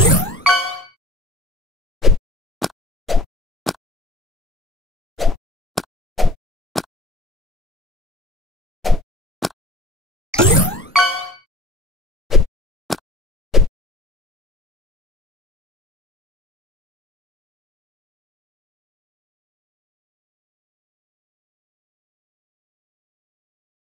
Yeah.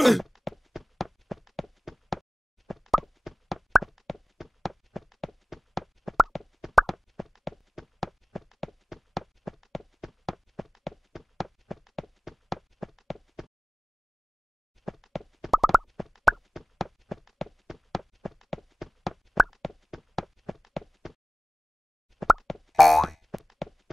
Ugh!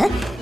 え